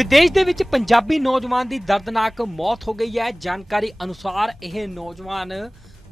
ਵਿਦੇਸ਼ ਦੇ ਵਿੱਚ ਪੰਜਾਬੀ ਨੌਜਵਾਨ ਦੀ ਦਰਦਨਾਕ ਮੌਤ ਹੋ ਗਈ ਹੈ। ਜਾਣਕਾਰੀ ਅਨੁਸਾਰ ਇਹ ਨੌਜਵਾਨ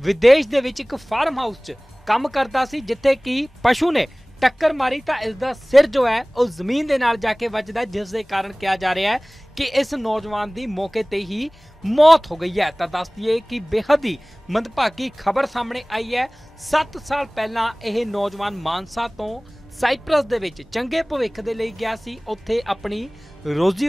ਵਿਦੇਸ਼ ਦੇ ਵਿੱਚ ਇੱਕ ਫਾਰਮ ਹਾਊਸ 'ਚ ਕੰਮ ਕਰਦਾ ਸੀ, ਜਿੱਥੇ ਕਿ ਪਸ਼ੂ ਨੇ ਟੱਕਰ ਮਾਰੀ ਤਾਂ ਇਸ ਦਾ ਸਿਰ ਜੋ ਹੈ, ਉਹ ਜ਼ਮੀਨ ਦੇ ਨਾਲ ਜਾ ਕੇ ਵੱਜਦਾ ਜਿਸ ਦੇ ਕਾਰਨ ਕਿਹਾ ਜਾ ਰਿਹਾ ਹੈ ਕਿ ਇਸ ਨੌਜਵਾਨ ਦੀ ਮੌਕੇ ਤੇ ਹੀ ਮੌਤ ਹੋ ਗਈ ਹੈ। ਤਾਂ ਦੱਸ ਦਈਏ ਕਿ ਬੇਹੱਦ ਹੀ ਮੰਦਭਾਗੀ ਖਬਰ ਸਾਹਮਣੇ ਆਈ ਹੈ। 7 ਸਾਲ ਪਹਿਲਾਂ ਇਹ ਨੌਜਵਾਨ ਮਾਨਸਾ ਤੋਂ ਸਾਈਪ੍ਰਸ ਦੇ ਵਿੱਚ ਚੰਗੇ ਭਵਿੱਖ ਦੇ ਲਈ ਗਿਆ ਸੀ, ਉੱਥੇ ਆਪਣੀ ਰੋਜ਼ੀ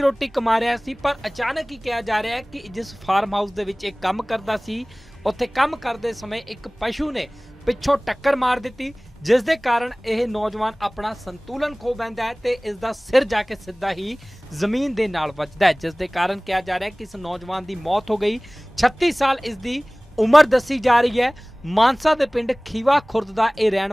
ਰੋਟੀ ਕਮਾ ਰਿਹਾ ਸੀ, ਪਰ ਅਚਾਨਕ ਹੀ ਕਿਹਾ ਜਾ ਰਿਹਾ ਹੈ ਕਿ ਜਿਸ ਫਾਰਮ ਹਾਊਸ ਦੇ ਵਿੱਚ ਇਹ ਕੰਮ ਕਰਦਾ ਸੀ, ਉੱਥੇ ਕੰਮ ਕਰਦੇ ਸਮੇਂ ਇੱਕ ਪਸ਼ੂ ਨੇ ਪਿੱਛੋਂ ਟੱਕਰ ਮਾਰ ਦਿੱਤੀ, ਜਿਸ ਦੇ ਕਾਰਨ ਇਹ ਨੌਜਵਾਨ ਆਪਣਾ ਸੰਤੁਲਨ ਖੋ ਬੈਂਦਾ ਹੈ ਤੇ ਇਸ ਦਾ ਸਿਰ ਜਾ ਕੇ ਸਿੱਧਾ ਹੀ ਜ਼ਮੀਨ ਦੇ ਨਾਲ ਵੱਜਦਾ ਹੈ, ਜਿਸ ਦੇ ਕਾਰਨ ਕਿਹਾ ਜਾ ਰਿਹਾ ਹੈ ਕਿ ਇਸ ਨੌਜਵਾਨ ਦੀ ਮੌਤ ਹੋ ਗਈ। 36 ਸਾਲ ਇਸ ਦੀ ਉਮਰ ਦੱਸੀ ਜਾ ਰਹੀ ਹੈ। ਮਾਨਸਾ ਦੇ ਪਿੰਡ ਖੀਵਾ ਖੁਰਦ ਦਾ ਇਹ ਰਹਿਣ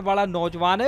ਵਾਲਾ ਨੌਜਵਾਨ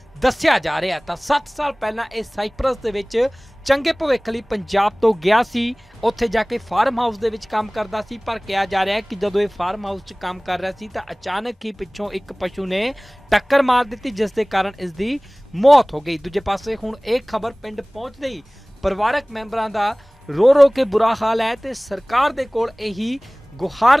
ਦੱਸਿਆ ਜਾ ਰਿਹਾ ਤਾਂ 7 ਸਾਲ ਪਹਿਲਾਂ ਇਹ ਸਾਈਪ੍ਰਸ ਦੇ ਵਿੱਚ ਚੰਗੇ ਭਵਿੱਖ ਲਈ ਪੰਜਾਬ ਤੋਂ ਗਿਆ ਸੀ। ਉੱਥੇ ਜਾ ਕੇ ਫਾਰਮ ਹਾਊਸ ਦੇ ਵਿੱਚ ਕੰਮ ਕਰਦਾ ਸੀ। ਪਰ ਕਿਹਾ ਜਾ ਰਿਹਾ ਹੈ ਕਿ ਜਦੋਂ ਇਹ ਫਾਰਮ ਹਾਊਸ 'ਚ ਕੰਮ ਕਰ ਰਿਹਾ ਸੀ ਤਾਂ ਅਚਾਨਕ ਹੀ ਪਿੱਛੋਂ ਇੱਕ ਪਸ਼ੂ ਨੇ ਟੱਕਰ ਮਾਰ ਦਿੱਤੀ, ਜਿਸ ਦੇ ਕਾਰਨ ਇਸ ਦੀ ਮੌਤ ਹੋ ਗਈ। ਦੂਜੇ ਪਾਸੇ ਹੁਣ ਇਹ ਖਬਰ ਪਿੰਡ ਪਹੁੰਚਦੇ ਹੀ ਪਰਿਵਾਰਕ ਮੈਂਬਰਾਂ ਦਾ ਰੋ ਰੋ ਕੇ ਬੁਰਾ ਹਾਲ ਹੈ ਤੇ ਸਰਕਾਰ ਦੇ ਕੋਲ ਇਹੀ ਗੁਹਾਰ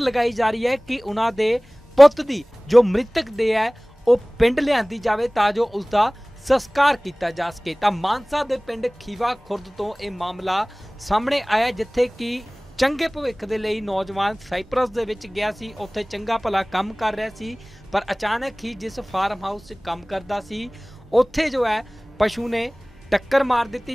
ਲਗਾਈ ਜਾ ਰਹੀ ਹੈ ਕਿ ਉਹਨਾਂ ਦੇ ਪੁੱਤ ਦੀ ਜੋ ਮ੍ਰਿਤਕ ਦੇ ਹੈ, ਉਹ ਪਿੰਡ ਲਿਆਂਦੀ ਜਾਵੇ ਤਾਂ ਜੋ ਉਸ ਦਾ ਸੰਸਕਾਰ ਕੀਤਾ ਜਾ ਸਕੇ। ਤਾਂ ਮਾਨਸਾ ਦੇ ਪਿੰਡ ਖੀਵਾ ਖੁਰਦ ਤੋਂ ਇਹ ਮਾਮਲਾ ਸਾਹਮਣੇ ਆਇਆ, ਜਿੱਥੇ ਕਿ ਚੰਗੇ ਭਵਿੱਖ ਦੇ ਲਈ ਨੌਜਵਾਨ ਸਾਈਪਰਸ ਦੇ ਵਿੱਚ ਗਿਆ ਸੀ। ਉੱਥੇ ਚੰਗਾ ਭਲਾ ਕੰਮ ਕਰ ਰਿਹਾ ਸੀ, ਪਰ ਅਚਾਨਕ ਹੀ ਜਿਸ ਫਾਰਮ ਹਾਊਸ 'ਚ ਕੰਮ ਕਰਦਾ ਸੀ, ਉੱਥੇ ਜੋ ਹੈ, ਪਸ਼ੂ ਨੇ ਟੱਕਰ ਮਾਰ ਦਿੱਤੀ,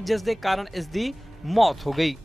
ਜਿਸ ਦੇ ਕਾਰਨ ਇਸ ਦੀ ਮੌਤ ਹੋ ਗਈ।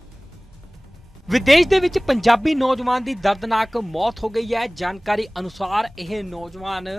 ਵਿਦੇਸ਼ ਦੇ ਵਿੱਚ ਪੰਜਾਬੀ ਨੌਜਵਾਨ ਦੀ ਦਰਦਨਾਕ ਮੌਤ ਹੋ ਗਈ ਹੈ। ਜਾਣਕਾਰੀ ਅਨੁਸਾਰ ਇਹ ਨੌਜਵਾਨ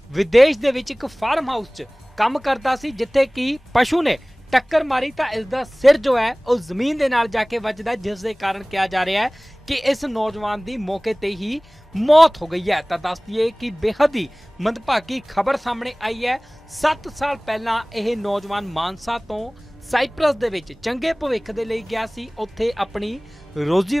ਵਿਦੇਸ਼ ਦੇ ਵਿੱਚ ਇੱਕ ਫਾਰਮ ਹਾਊਸ 'ਚ ਕੰਮ ਕਰਦਾ ਸੀ, ਜਿੱਥੇ ਕਿ ਪਸ਼ੂ ਨੇ ਟੱਕਰ ਮਾਰੀ ਤਾਂ ਇਸ ਦਾ ਸਿਰ ਜੋ ਹੈ, ਉਹ ਜ਼ਮੀਨ ਦੇ ਨਾਲ ਜਾ ਕੇ ਵੱਜਦਾ ਜਿਸ ਦੇ ਕਾਰਨ ਕਿਹਾ ਜਾ ਰਿਹਾ ਹੈ ਕਿ ਇਸ ਨੌਜਵਾਨ ਦੀ ਮੌਕੇ ਤੇ ਹੀ ਮੌਤ ਹੋ ਗਈ ਹੈ। ਤਾਂ ਦੱਸ ਦਈਏ ਕਿ ਬੇਹੱਦ ਹੀ ਮੰਦਭਾਗੀ ਖਬਰ ਸਾਹਮਣੇ ਆਈ ਹੈ। 7 ਸਾਲ ਪਹਿਲਾਂ ਇਹ ਨੌਜਵਾਨ ਮਾਨਸਾ ਤੋਂ ਸਾਈਪ੍ਰਸ ਦੇ ਵਿੱਚ ਚੰਗੇ ਭਵਿੱਖ ਦੇ ਲਈ ਗਿਆ ਸੀ, ਉੱਥੇ ਆਪਣੀ ਰੋਜ਼ੀ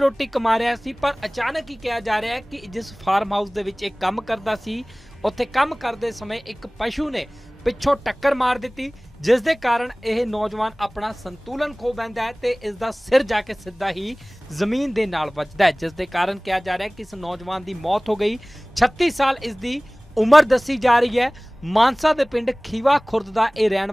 ਰੋਟੀ ਕਮਾ ਰਿਹਾ ਸੀ, ਪਰ ਅਚਾਨਕ ਹੀ ਕਿਹਾ ਜਾ ਰਿਹਾ ਹੈ ਕਿ ਜਿਸ ਫਾਰਮ ਹਾਊਸ ਦੇ ਵਿੱਚ ਇਹ ਕੰਮ ਕਰਦਾ ਸੀ, ਉੱਥੇ ਕੰਮ ਕਰਦੇ ਸਮੇਂ ਇੱਕ ਪਸ਼ੂ ਨੇ ਪਿੱਛੋਂ ਟੱਕਰ ਮਾਰ ਦਿੱਤੀ, ਜਿਸ ਦੇ ਕਾਰਨ ਇਹ ਨੌਜਵਾਨ ਆਪਣਾ ਸੰਤੁਲਨ ਖੋ ਬੈਂਦਾ ਹੈ ਤੇ ਇਸ ਦਾ ਸਿਰ ਜਾ ਕੇ ਸਿੱਧਾ ਹੀ ਜ਼ਮੀਨ ਦੇ ਨਾਲ ਵੱਜਦਾ ਹੈ, ਜਿਸ ਦੇ ਕਾਰਨ ਕਿਹਾ ਜਾ ਰਿਹਾ ਹੈ ਕਿ ਇਸ ਨੌਜਵਾਨ ਦੀ ਮੌਤ ਹੋ ਗਈ। 36 ਸਾਲ ਇਸ ਦੀ ਉਮਰ ਦੱਸੀ ਜਾ ਰਹੀ ਹੈ। ਮਾਨਸਾ ਦੇ ਪਿੰਡ ਖੀਵਾ ਖੁਰਦ ਦਾ ਇਹ ਰਹਿਣ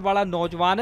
ਵਾਲਾ ਨੌਜਵਾਨ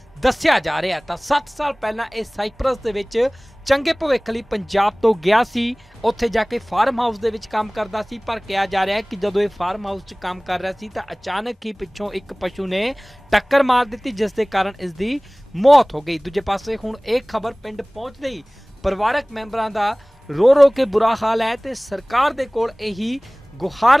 ਦੱਸਿਆ ਜਾ ਰਿਹਾ ਤਾਂ 7 ਸਾਲ ਪਹਿਲਾਂ ਇਹ ਸਾਈਪ੍ਰਸ ਦੇ ਵਿੱਚ ਚੰਗੇ ਭਵਿੱਖ ਲਈ ਪੰਜਾਬ ਤੋਂ ਗਿਆ ਸੀ। ਉੱਥੇ ਜਾ ਕੇ ਫਾਰਮ ਹਾਊਸ ਦੇ ਵਿੱਚ ਕੰਮ ਕਰਦਾ ਸੀ। ਪਰ ਕਿਹਾ ਜਾ ਰਿਹਾ ਹੈ ਕਿ ਜਦੋਂ ਇਹ ਫਾਰਮ ਹਾਊਸ 'ਚ ਕੰਮ ਕਰ ਰਿਹਾ ਸੀ ਤਾਂ ਅਚਾਨਕ ਹੀ ਪਿੱਛੋਂ ਇੱਕ ਪਸ਼ੂ ਨੇ ਟੱਕਰ ਮਾਰ ਦਿੱਤੀ, ਜਿਸ ਦੇ ਕਾਰਨ ਇਸ ਦੀ ਮੌਤ ਹੋ ਗਈ। ਦੂਜੇ ਪਾਸੇ ਹੁਣ ਇਹ ਖਬਰ ਪਿੰਡ ਪਹੁੰਚਦੇ ਹੀ ਪਰਿਵਾਰਕ ਮੈਂਬਰਾਂ ਦਾ ਰੋ ਰੋ ਕੇ ਬੁਰਾ ਹਾਲ ਹੈ ਤੇ ਸਰਕਾਰ ਦੇ ਕੋਲ ਇਹੀ ਗੁਹਾਰ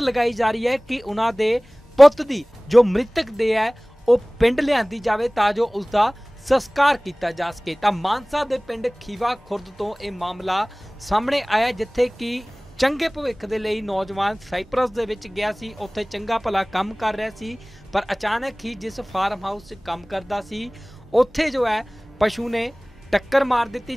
ਲਗਾਈ ਜਾ ਰਹੀ ਹੈ ਕਿ ਉਹਨਾਂ ਦੇ ਪੁੱਤ ਦੀ ਜੋ ਮ੍ਰਿਤਕ ਦੇ ਹੈ, ਉਹ ਪਿੰਡ ਲਿਆਂਦੀ ਜਾਵੇ ਤਾਂ ਜੋ ਉਸ ਦਾ ਸੰਸਕਾਰ ਕੀਤਾ ਜਾ ਸਕੇ। ਤਾਂ ਮਾਨਸਾ ਦੇ ਪਿੰਡ ਖੀਵਾ ਖੁਰਦ ਤੋਂ ਇਹ ਮਾਮਲਾ ਸਾਹਮਣੇ ਆਇਆ, ਜਿੱਥੇ ਕਿ ਚੰਗੇ ਭਵਿੱਖ ਦੇ ਲਈ ਨੌਜਵਾਨ ਸਾਈਪਰਸ ਦੇ ਵਿੱਚ ਗਿਆ ਸੀ। ਉੱਥੇ ਚੰਗਾ ਭਲਾ ਕੰਮ ਕਰ ਰਿਹਾ ਸੀ, ਪਰ ਅਚਾਨਕ ਹੀ ਜਿਸ ਫਾਰਮ ਹਾਊਸ 'ਚ ਕੰਮ ਕਰਦਾ ਸੀ, ਉੱਥੇ ਜੋ ਹੈ, ਪਸ਼ੂ ਨੇ ਟੱਕਰ ਮਾਰ ਦਿੱਤੀ,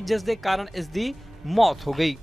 ਜਿਸ ਦੇ ਕਾਰਨ ਇਸ ਦੀ ਮੌਤ ਹੋ ਗਈ